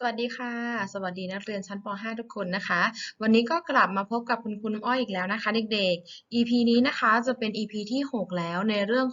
สวัสดีค่ะ สวัสดีนักเรียนชั้นป .5 ทุกคนนะคะ วันนี้ก็กลับมาพบกับคุณครูน้ำอ้อยอีกแล้วนะคะ เด็กๆ EP นี้นะคะจะเป็น EP ที่ 6 แล้วในเรื่อง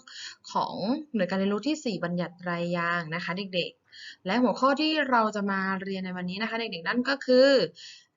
ของหน่วยการเรียนรู้ที่ 4 บัญญัติรายยางนะคะ เด็กๆ และหัวข้อที่เราจะมาเรียนในวันนี้นะคะ เด็กๆ นั่นก็คือ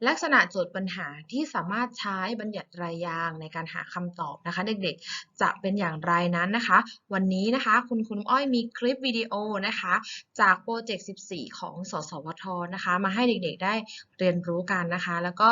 ลักษณะโจทย์ปัญหาที่สามารถใช้บัญญัติรายยางในการหาคำตอบนะคะ เด็กๆ จะเป็นอย่างไรนั้นนะคะ วันนี้นะคะคุณครูน้ำอ้อยมีคลิปวิดีโอนะคะ จากโปรเจกต์ 14 ของสสวทนะคะ มาให้เด็กๆ ได้เรียนรู้กันนะคะ แล้วก็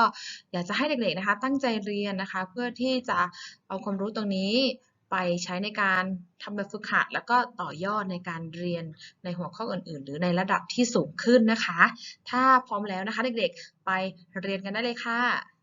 อยากจะให้เด็กๆนะคะ ตั้งใจเรียนนะคะ เพื่อที่จะเอาความรู้ตรงนี้ ไปใช้ในการทำแบบฝึกหัด แล้วก็ต่อยอดในการเรียนในหัวข้ออื่น ๆ หรือในระดับที่สูงขึ้นนะคะ ถ้าพร้อมแล้วนะคะเด็กๆ ไปเรียนกันได้เลยค่ะ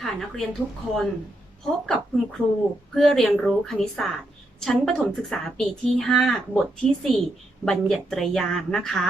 ค่ะนักเรียนทุกคน พบกับคุณครูเพื่อเรียนรู้คณิตศาสตร์ ชั้นประถมศึกษาปีที่ 5 บทที่ 4 บัญญัติตรยางนะคะ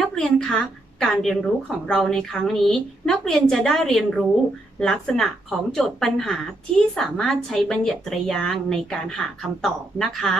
นักเรียนคะการเรียนรู้ของเราในครั้งนี้ นักเรียนจะได้เรียนรู้ ลักษณะของโจทย์ปัญหาที่สามารถใช้บัญญัติตรยางในการหาคำตอบนะคะ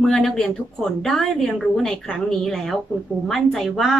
เมื่อนักเรียนทุกคนได้เรียนรู้ในครั้งนี้แล้ว คุณครูมั่นใจว่า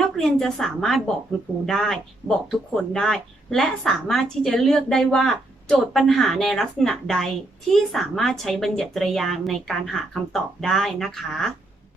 นักเรียนจะสามารถบอกคุณครูได้ บอกทุกคนได้ และสามารถที่จะเลือกได้ว่า โจทย์ปัญหาในลักษณะใดที่สามารถใช้บัญญัติรยางในการหาคำตอบได้นะคะ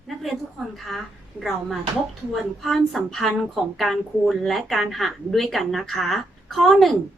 นักเรียนทุกคนคะเรามาทบทวนความสัมพันธ์ของการคูณและการหารด้วยกันนะคะ ข้อ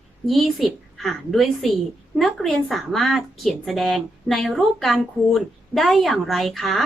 1 20 หารด้วย 4 นักเรียนสามารถเขียนแสดงในรูปการคูณได้อย่างไรคะ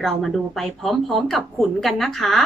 เรามาดูไปพร้อมๆกับขุนกันนะคะ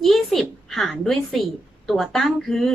20 หารด้วย 4 ตัวตั้งคือ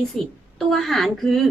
20 ตัวหารคือ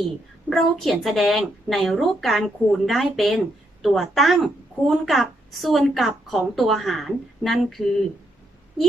4 เราเขียนแสดงในรูปการคูณได้เป็น ตัวตั้งคูณกับส่วนกลับของตัวหาร นั่นคือ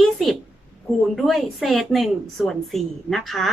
20 คูณด้วยเศษ 1 ส่วน 4 นะคะ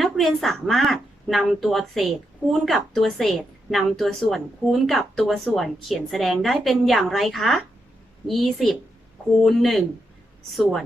นักเรียนสามารถ นำตัวเศษ คูณกับตัวเศษนำตัวส่วนคูณกับตัวส่วนเขียนแสดงได้เป็นอย่างไรคะ 20 คูณ 1 ส่วน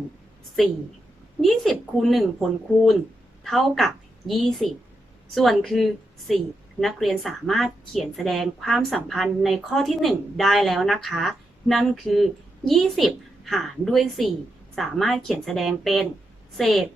4 20 คูณ 1 ผลคูณ เท่ากับ 20 ส่วนคือ 4 นักเรียนสามารถเขียนแสดงความสัมพันธ์ในข้อที่ 1 ได้แล้วนะคะ นั่นคือ 20 หารด้วย 4 สามารถเขียนแสดงเป็น เศษ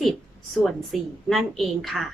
20 ส่วน 4 นั่นเองค่ะ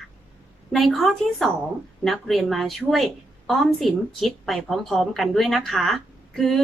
ในข้อที่ 2 นักเรียนมาช่วยอ้อมสินคิดไปพร้อมๆกันด้วยนะคะ คือ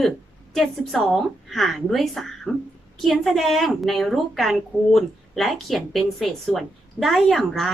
72 หารด้วย 3 เขียนแสดงในรูปการคูณ และเขียนเป็นเศษส่วนได้อย่างไร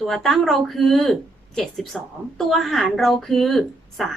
ตัวตั้งเราคือ 72 ตัวหารเราคือ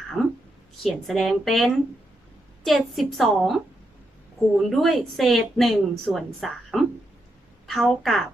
3 เขียนแสดงเป็น 72 คูณด้วยเศษ 1 ส่วน 3 เท่ากับ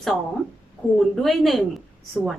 72 คูณด้วย 1 ส่วน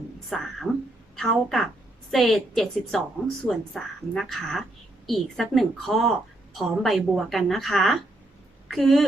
3 เท่ากับเศษ 72 ส่วน 3 นะคะ อีกสักหนึ่งข้อพร้อมใบบัวกันนะคะ คือ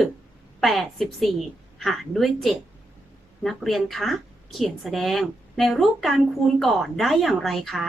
84 หารด้วย 7 นักเรียนคะ เขียนแสดงในรูปการคูณก่อนได้อย่างไรคะ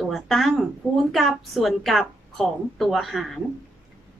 ตัวตั้งคูณกับส่วนกับของตัวหาร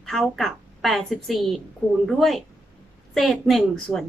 เท่ากับ 84 คูณด้วย เศษ 1 ส่วน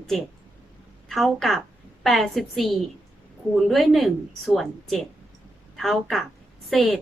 7 เท่ากับ 84 คูณด้วย 1 ส่วน 7 เท่ากับเศษ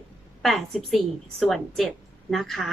84 ส่วน 7 นะคะ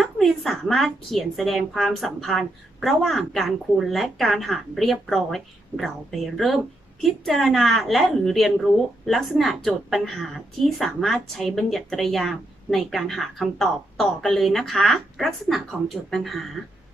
นักเรียนสามารถเขียนแสดงความสัมพันธ์ ระหว่างการคูณและการหารเรียบร้อย เราไปเริ่มพิจารณาและหรือเรียนรู้ลักษณะโจทย์ปัญหาที่สามารถใช้บัญญัติตรยางในการหาคำตอบต่อกันเลยนะคะ ลักษณะของโจทย์ปัญหา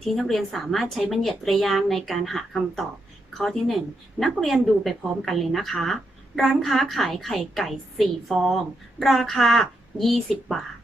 ที่นักเรียนสามารถใช้บัญญัติตรยางในการหาคำตอบ ข้อที่ 1 นักเรียนดูไปพร้อมกันเลยนะคะ ร้านค้าขายไข่ไก่ 4 ฟอง ราคา 20 บาท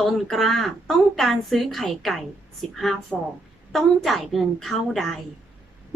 ต้นกล้าต้องการซื้อไข่ไก่ 15 ฟอง ต้องจ่ายเงินเท่าใด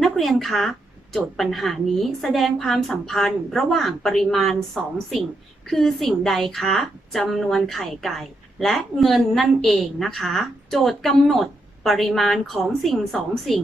นักเรียนคะ โจทย์ปัญหานี้แสดงความสัมพันธ์ระหว่างปริมาณ 2 สิ่ง คือสิ่งใดคะจำนวนไข่ไก่ และเงินนั่นเองนะคะ โจทย์กำหนดปริมาณของสิ่งสองสิ่ง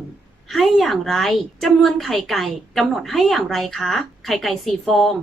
ให้อย่างไรจำนวนไข่ไก่กำหนดให้อย่างไรคะ ไข่ไก่4ฟอง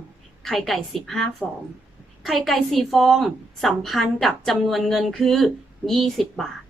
ไข่ไก่15ฟอง ไข่ไก่4ฟอง สัมพันธ์กับจำนวนเงินคือ20บาท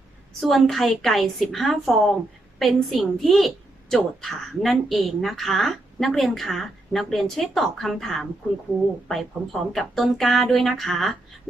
ส่วนไข่ไก่15ฟอง เป็นสิ่งที่โจทย์ถามนั่นเองนะคะ นักเรียนคะ นักเรียนช่วยตอบคำถามคุณครูไปพร้อมๆ กับต้นกล้าด้วยนะคะ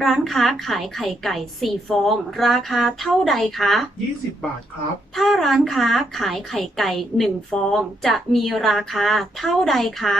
ร้านค้าขายไข่ไก่ 4 ฟอง ราคาเท่าใดคะ 20 บาทครับ ถ้าร้านค้าขายไข่ไก่ 1 ฟอง จะมีราคาเท่าใดคะ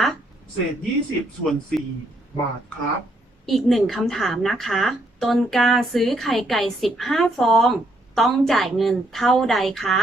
เศษ 20 ส่วน 4 บาทครับ อีกหนึ่งคำถามนะคะ ต้นกล้าซื้อไข่ไก่ 15 ฟอง ต้องจ่ายเงินเท่าใดคะ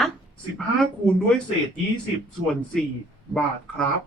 15 คูณด้วยเศษ 20 ส่วน 4 บาทครับ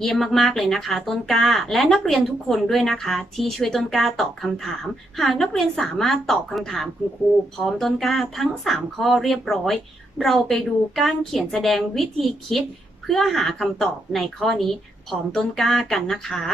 เยี่ยมมากๆเลยนะคะ ต้นกล้า และนักเรียนทุกคนด้วยนะคะ ที่ช่วยต้นกล้าตอบคำถาม หากนักเรียนสามารถตอบคำถามคุณครูพร้อมต้นกล้าทั้ง 3 ข้อเรียบร้อย เราไปดูการเขียนแสดงวิธีคิด เพื่อหาคำตอบในข้อนี้พร้อมต้นกล้ากันนะคะ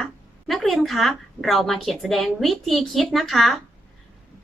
นักเรียนคะเรามาเขียนแสดงวิธีคิดนะคะ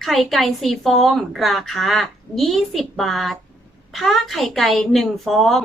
ไข่ไก่4ฟอง ราคา 20 บาท ถ้าไข่ไก่1ฟอง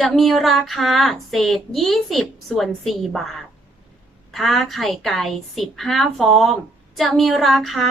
จะมีราคาเศษ 20 ส่วน 4 บาท ถ้าไข่ไก่ 15 ฟอง จะมีราคา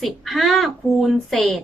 15 คูณเศษ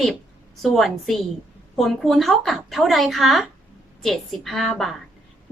20 ส่วน 4 ผลคูณเท่ากับเท่าใดคะ 75 บาท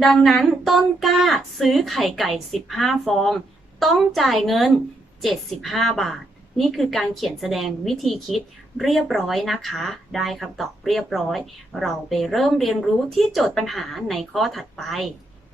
ดังนั้นต้นกล้าซื้อไข่ไก่ 15 ฟอง ต้องจ่ายเงิน 75 บาท นี่คือการเขียนแสดงวิธีคิดเรียบร้อยนะคะ ได้คำตอบเรียบร้อย เราไปเริ่มเรียนรู้ที่โจทย์ปัญหาในข้อถัดไป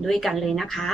ด้วยกันเลยนะคะ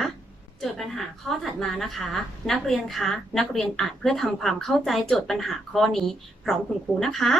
โจทย์ปัญหาข้อถัดมานะคะ นักเรียนคะนักเรียนอ่านเพื่อทำความเข้าใจโจทย์ปัญหาข้อนี้ พร้อมคุณครูนะคะ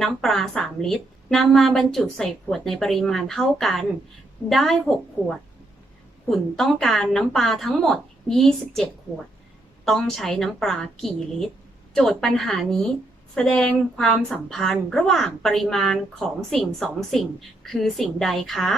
น้ำปลา 3 ลิตรนำมาบรรจุใส่ขวดในปริมาณเท่ากัน ได้ 6 ขวดขุนต้องการน้ำปลาทั้งหมด 27 ขวด ต้องใช้น้ำปลากี่ลิตร โจทย์ปัญหานี้แสดงความสัมพันธ์ระหว่างปริมาณของสิ่งสองสิ่ง คือสิ่งใดคะ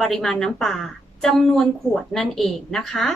ปริมาณน้ำปลาจำนวนขวดนั่นเองนะคะ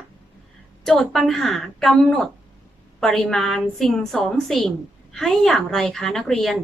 โจทย์ปัญหากำหนด ปริมาณสิ่งสองสิ่ง ให้อย่างไรคะนักเรียน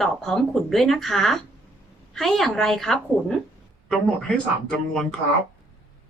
ตอบพร้อมขุนด้วยนะคะ ให้อย่างไรครับขุนกำหนดให้3จำนวนครับ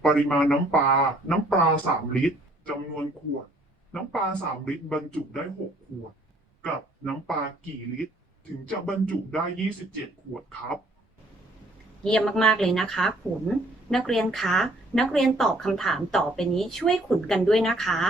ปริมาณน้ำปลาน้ำปลา3ลิตรจำนวนขวด น้ำปลา3ลิตรบรรจุได้6ขวด กับน้ำปลากี่ลิตร ถึงจะบรรจุได้27ขวดครับ เยี่ยมมากๆเลยนะคะ ขุน นักเรียนคะ นักเรียนตอบคำถามต่อไปนี้ช่วยขุนกันด้วยนะคะ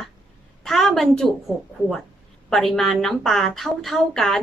ถ้าบรรจุ6ขวด ปริมาณน้ำปลาเท่าๆกัน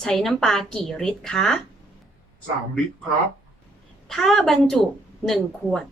ใช้น้ำปลากี่ลิตรคะ3ลิตรครับ ถ้าบรรจุ1ขวด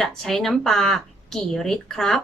จะใช้น้ำปลากี่ลิตรครับ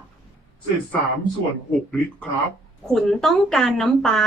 เศษ3ส่วน6ลิตรครับขุนต้องการน้ำปลา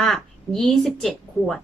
27 ขวด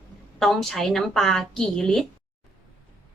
ต้องใช้น้ำปลากี่ลิตร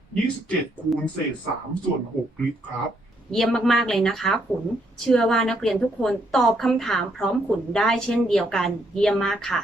27 คูณเศษ3ส่วน6ลิตรครับ เยี่ยมมากๆเลยนะคะ ขุน เชื่อว่านักเรียนทุกคนตอบคำถามพร้อมขุนได้เช่นเดียวกัน เยี่ยมมากค่ะ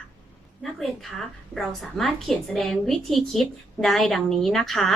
นักเรียนคะ เราสามารถเขียนแสดงวิธีคิดได้ดังนี้นะคะ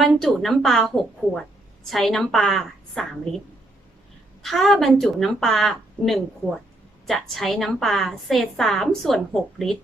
บรรจุน้ำปลา 6 ขวด ใช้น้ำปลา 3 ลิตร ถ้าบรรจุน้ำปลา 1 ขวด จะใช้น้ำปลาเศษ 3 ส่วน 6 ลิตร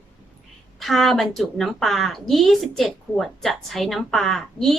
ถ้าบรรจุน้ำปลา 27 ขวด จะใช้น้ำปลา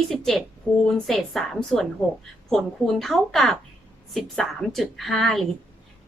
27 คูณเศษ 3 ส่วน 6 ผลคูณเท่ากับ 13.5 ลิตร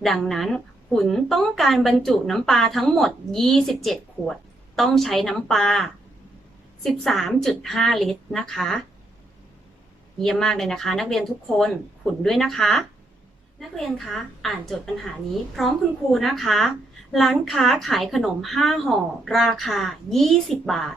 ดังนั้นขุนต้องการบรรจุน้ำปลาทั้งหมด 27 ขวด ต้องใช้น้ำปลา 13.5 ลิตรนะคะ เยี่ยมมากเลยนะคะ นักเรียนทุกคนขุนด้วยนะคะ นักเรียนคะอ่านโจทย์ปัญหานี้ พร้อมคุณครูนะคะ ร้านค้าขายขนม 5ห่อราคา 20 บาท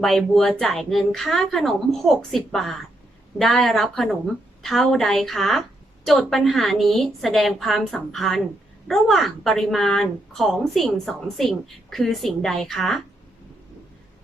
ใบบัวจ่ายเงินค่าขนม 60 บาท ได้รับขนมเท่าใดคะ โจทย์ปัญหานี้แสดงความสัมพันธ์ ระหว่างปริมาณของสิ่งสองสิ่ง คือสิ่งใดคะ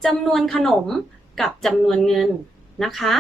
จำนวนขนมกับจำนวนเงินนะคะ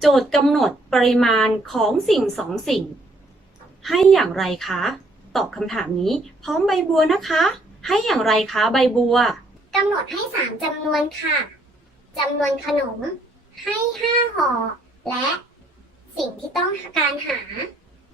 โจทย์กำหนดปริมาณของสิ่งสองสิ่ง ให้อย่างไรคะ ตอบคำถามนี้ พร้อมใบบัวนะคะ ให้อย่างไรคะใบบัว กำหนดให้สามจำนวนค่ะจำนวนขนม ให้ห้าห่อและสิ่งที่ต้องการหา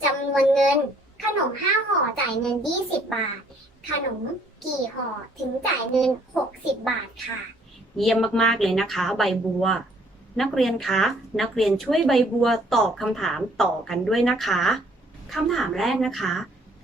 จำนวนเงิน ขนมห้าห่อจ่ายเงิน 20 บาท ขนมกี่ห่อถึงจ่ายเงิน 60 บาทค่ะ เยี่ยมมากๆเลยนะคะ ใบบัว นักเรียนคะ นักเรียนช่วยใบบัวตอบคำถามต่อกันด้วยนะคะ คำถามแรกนะคะ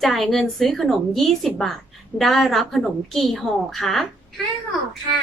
จ่ายเงินซื้อขนม 20 บาท ได้รับขนมกี่ห่อคะห้าห่อค่ะ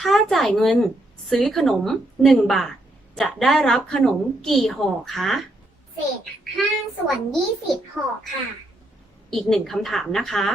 ถ้าจ่ายเงินซื้อขนม 1 บาท จะได้รับขนมกี่ห่อคะเศษห้าส่วนยี่สิบห่อค่ะ อีกหนึ่งคำถามนะคะ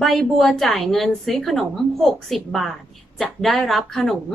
ใบบัวจ่ายเงินซื้อขนม 60 บาท จะได้รับขนม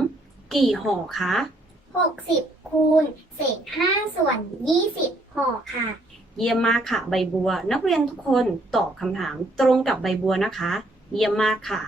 กี่ห่อคะหกสิบคูณเศษห้าส่วนยี่สิบห่อค่ะ เยี่ยมมากค่ะ ใบบัว นักเรียนทุกคนตอบคำถามตรงกับใบบัวนะคะ เยี่ยมมากค่ะ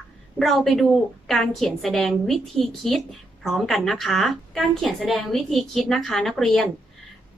เราไปดูการเขียนแสดงวิธีคิดพร้อมกันนะคะ การเขียนแสดงวิธีคิดนะคะ นักเรียน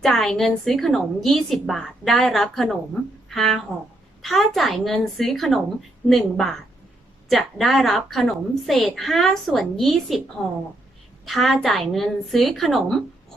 จ่ายเงินซื้อขนม 20 บาท ได้รับขนม 5ห่อถ้าจ่ายเงินซื้อขนม 1 บาท จะได้รับขนมเศษ 5 ส่วน 20ห่อถ้าจ่ายเงินซื้อขนม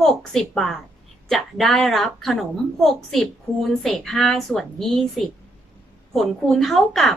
60 บาท จะได้รับขนม 60 คูณเศษ 5 ส่วน 20 ผลคูณเท่ากับ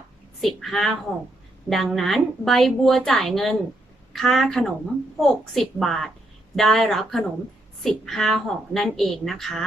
15ห่อดังนั้นใบบัวจ่ายเงิน ค่าขนม 60 บาท ได้รับขนม 15ห่อนั่นเองนะคะ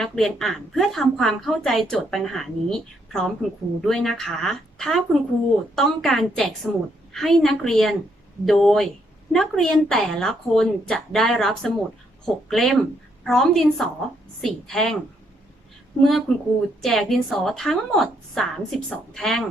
นักเรียนอ่านเพื่อทำความเข้าใจโจทย์ปัญหานี้ พร้อมคุณครูด้วยนะคะ ถ้าคุณครูต้องการแจกสมุดให้นักเรียน โดย นักเรียนแต่ละคนจะได้รับสมุด 6 เล่ม พร้อมดินสอ4แท่ง เมื่อคุณครูแจกดินสอทั้งหมด 32 แท่ง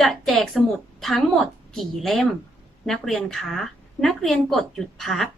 จะแจกสมุดทั้งหมดกี่เล่ม นักเรียนคะ นักเรียนกดหยุดพัก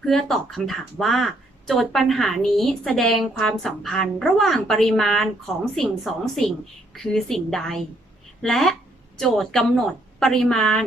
เพื่อตอบคำถามว่า โจทย์ปัญหานี้แสดงความสัมพันธ์ระหว่างปริมาณของสิ่งสองสิ่ง คือสิ่งใด และโจทย์กำหนดปริมาณ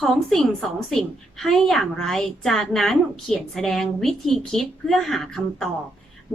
ของสิ่งสองสิ่งให้อย่างไร จากนั้นเขียนแสดงวิธีคิดเพื่อหาคำตอบ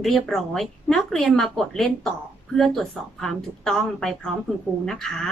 เรียบร้อย นักเรียนมากดเล่นต่อ เพื่อตรวจสอบความถูกต้องไปพร้อมคุณครูนะคะ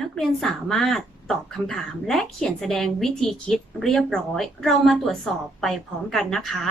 นักเรียนสามารถตอบคำถามและเขียนแสดงวิธีคิดเรียบร้อย เรามาตรวจสอบไปพร้อมกันนะคะ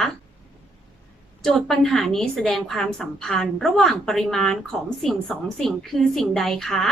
โจทย์ปัญหานี้แสดงความสัมพันธ์ ระหว่างปริมาณของสิ่งสองสิ่งคือสิ่งใดคะ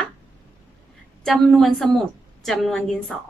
จำนวนสมุด จำนวนดินสอ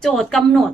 โจทย์กำหนด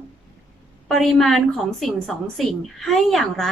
ปริมาณของสิ่งสองสิ่งให้อย่างไร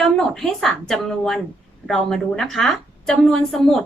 กำหนดให้3จำนวน เรามาดูนะคะจำนวนสมุด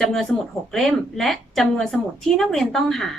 จำนวนสมุด6เล่ม และจำนวนสมุดที่นักเรียนต้องหา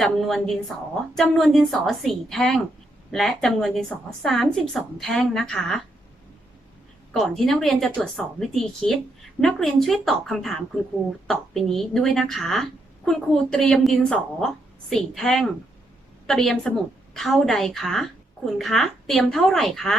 จำนวนดินสอจำนวนดินสอ4แท่ง และจำนวนดินสอ32แท่งนะคะ ก่อนที่นักเรียนจะตรวจสอบวิธีคิด นักเรียนช่วยตอบคำถามคุณครูตอบไปนี้ด้วยนะคะ คุณครูเตรียมดินสอ4แท่ง เตรียมสมุดเท่าใดคะ คุณคะ เตรียมเท่าไหร่คะ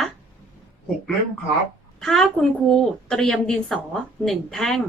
หกเล่มครับ ถ้าคุณครูเตรียมดินสอ1แท่ง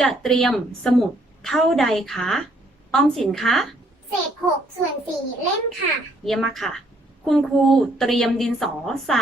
จะเตรียมสมุดเท่าใดคะออมสินคะ เศษหกส่วนสี่เล่มค่ะ เยี่ยมมากค่ะ คุณครูเตรียมดินสอ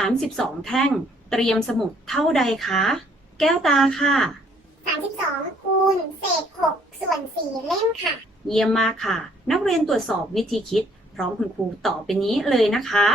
32 แท่ง เตรียมสมุดเท่าใดคะ แก้วตาค่ะ สามสิบสองคูณเศษหกส่วนสี่เล่มค่ะ เยี่ยมมากค่ะ นักเรียนตรวจสอบวิธีคิด พร้อมคุณครูต่อไปนี้เลยนะคะ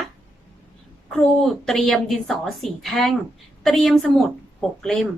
ครูเตรียมดินสอสี่แท่ง เตรียมสมุด 6 เล่ม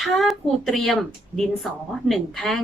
ถ้าครูเตรียมดินสอ 1 แท่ง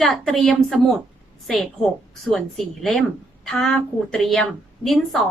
จะเตรียมสมุดเศษ 6 ส่วน 4 เล่ม ถ้าครูเตรียมดินสอ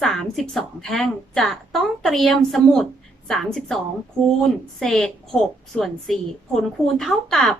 32 แท่ง จะต้องเตรียมสมุด 32 คูณเศษ 6 ส่วน 4 ผลคูณเท่ากับ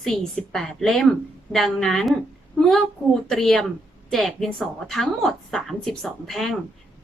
48 เล่ม ดังนั้นเมื่อครูเตรียมแจกดินสอทั้งหมด 32 แท่ง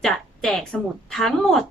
จะแจกสมุดทั้งหมด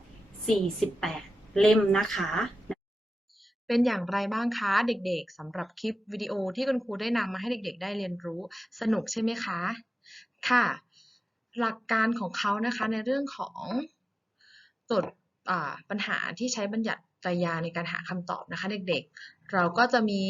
48 เล่มนะคะ เป็นอย่างไรบ้างคะเด็กๆสำหรับคลิปวิดีโอที่คุณครูได้นำมาให้เด็กๆ ได้เรียนรู้สนุกใช่ไหมคะ ค่ะ หลักการของเขานะคะในเรื่องของโจทย์อ่า ปัญหาที่ใช้บัญญัติไตรยาในการหาคำตอบนะคะเด็กๆ เราก็จะมี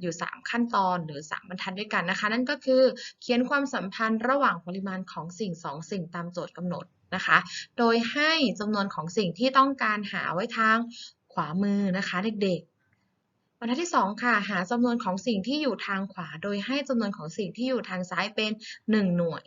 อยู่ 3 ขั้นตอนหรือ 3 บรรทัดด้วยกันนะคะ นั่นก็คือเขียนความสัมพันธ์ระหว่างปริมาณของสิ่ง 2 สิ่งตามโจทย์กำหนดนะคะ โดยให้จำนวนของสิ่งที่ต้องการหาไว้ทางขวามือนะคะเด็กๆ บรรทัดที่ 2 ค่ะ หาจำนวนของสิ่งที่อยู่ทางขวา โดยให้จำนวนของสิ่งที่อยู่ทางซ้ายเป็น 1 หน่วย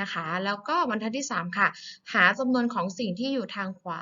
นะคะ แล้วก็บรรทัดที่ 3 ค่ะ หาจำนวนของสิ่งที่อยู่ทางขวา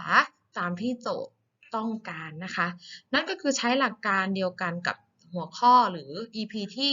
ตามที่โจทย์ต้องการนะคะ นั่นก็คือใช้หลักการเดียวกันกับหัวข้อหรือ EP ที่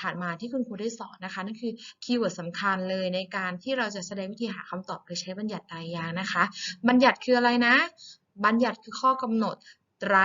ผ่านๆมาที่คุณครูได้สอนนะคะ นั่นคือคีย์เวิร์ดสำคัญเลยในการที่เราจะแสดงวิธีหาคำตอบโดยใช้บัญญัติไตรยางนะคะ บัญญัติคืออะไรนะ บัญญัติคือข้อกำหนดไตร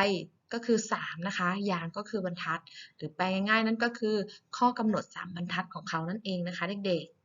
ก็คือ 3 นะคะ ยางก็คือบรรทัด หรือแปลง่ายๆนั่นก็คือข้อกำหนด 3 บรรทัดของเขานั่นเองนะคะเด็กๆ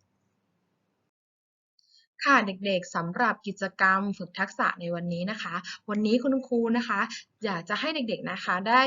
ค่ะเด็กๆสำหรับกิจกรรมฝึกทักษะในวันนี้นะคะ วันนี้คุณครูนะคะ อยากจะให้เด็กๆนะคะได้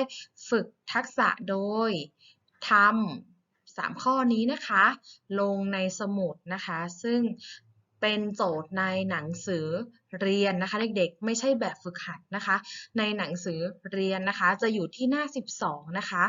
ฝึกทักษะโดยทำสามข้อนี้นะคะ ลงในสมุดนะคะ ซึ่งเป็นโจทย์ในหนังสือเรียนนะคะ เด็กๆ ไม่ใช่แบบฝึกหัดนะคะ ในหนังสือเรียนนะคะ จะอยู่ที่หน้า 12 นะคะ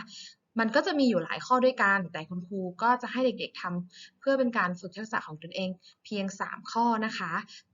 มันก็จะมีอยู่หลายข้อด้วยกัน แต่คุณครูก็จะให้เด็กๆทำเพื่อเป็นการฝึกทักษะของตนเอง เพียง 3 ข้อนะคะ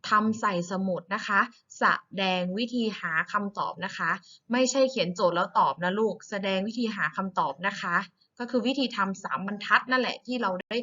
ทำใส่สมุดนะคะ แสดงวิธีหาคำตอบนะคะ ไม่ใช่เขียนโจทย์แล้วตอบนะลูก แสดงวิธีหาคำตอบนะคะ ก็คือวิธีทำสามบรรทัดนั่นแหละที่เราได้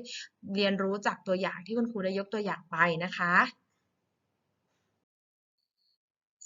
เรียนรู้จากตัวอย่างที่คุณครูได้ยกตัวอย่างไปนะคะ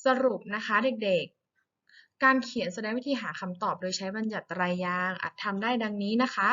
สรุปนะคะเด็กๆ การเขียนแสดงวิธีหาคำตอบโดยใช้บัญญัติตรยางอาจทำได้ดังนี้นะคะ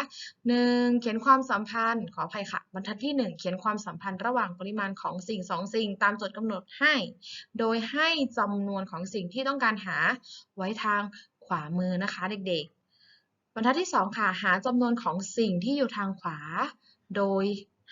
1. เขียนความสัมพันธ์ขออภัยค่ะ บรรทัดที่ 1 เขียนความสัมพันธ์ระหว่างปริมาณของสิ่งสองสิ่ง ตามโจทย์กำหนดให้ โดยให้จำนวนของสิ่งที่ต้องการหาไว้ทางขวามือนะคะเด็กๆ บรรทัดที่ 2 ค่ะ หาจำนวนของสิ่งที่อยู่ทางขวา โดย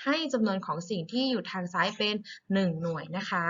ให้จำนวนของสิ่งที่อยู่ทางซ้ายเป็น 1 หน่วยนะคะ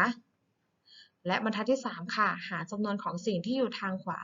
และบรรทัดที่ 3 ค่ะ หาจำนวนของสิ่งที่อยู่ทางขวา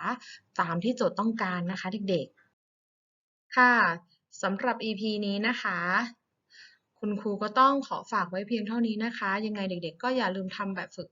ตามที่โจทย์ต้องการนะคะเด็กๆ ค่ะสำหรับ EP นี้นะคะ คุณครูก็ต้องขอฝากไว้เพียงเท่านี้นะคะ ยังไงเด็กๆ ก็อย่าลืมทำแบบฝึก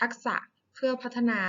ทักษะเพื่อพัฒนา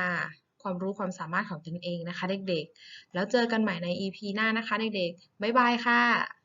ความรู้ความสามารถของตนเองนะคะ เด็กๆ แล้วเจอกันใหม่ใน EP หน้านะคะ เด็กๆ บ๊ายบายค่ะ